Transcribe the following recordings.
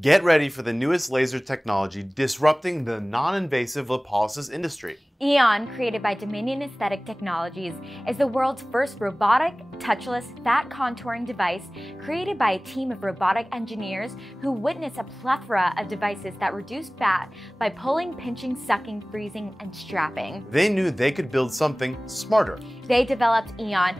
Get ready for the newest laser technology disrupting the non-invasive lipolysis industry. Eon, created by Dominion Aesthetic Technologies, is the world's first robotic, touchless, fat contouring device created by a team of robotic engineers who witnessed a plethora of devices that reduce fat by pulling, pinching, sucking, freezing, and strapping. They knew they could build something smarter. They developed Eon,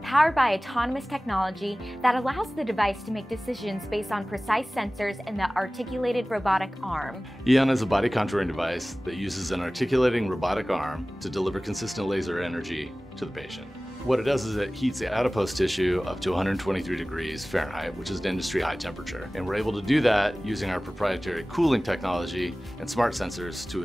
powered by autonomous technology that allows the device to make decisions based on precise sensors in the articulated robotic arm. Eon is a body contouring device that uses an articulating robotic arm arm to deliver consistent laser energy to the patient. What it does is it heats the adipose tissue up to 123 degrees Fahrenheit, which is an industry high temperature. And we're able to do that using our proprietary cooling technology and smart sensors to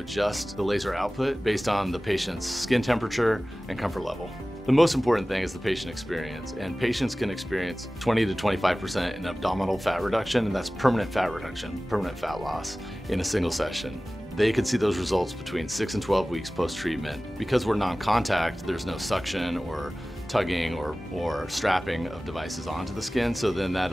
adjust the laser output based on the patient's skin temperature and comfort level. The most important thing is the patient experience, and patients can experience 20 to 25% in abdominal fat reduction, and that's permanent fat reduction, permanent fat loss in a single session they could see those results between 6 and 12 weeks post-treatment. Because we're non-contact, there's no suction or tugging or, or strapping of devices onto the skin, so then that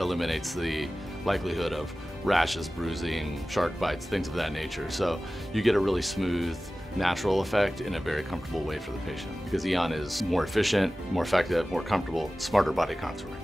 eliminates the likelihood of rashes, bruising, shark bites, things of that nature. So you get a really smooth, natural effect in a very comfortable way for the patient because Eon is more efficient, more effective, more comfortable, smarter body contouring.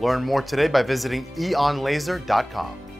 Learn more today by visiting eonlaser.com.